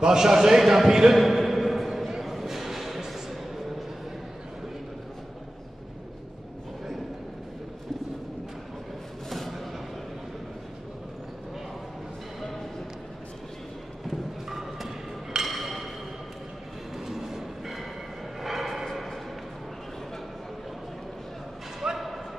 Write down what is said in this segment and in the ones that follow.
Bal chargé, dan Pieter.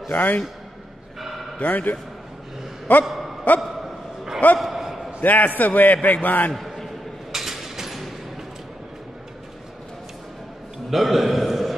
Down. Down to. Up. That's the way, big man. Nolan.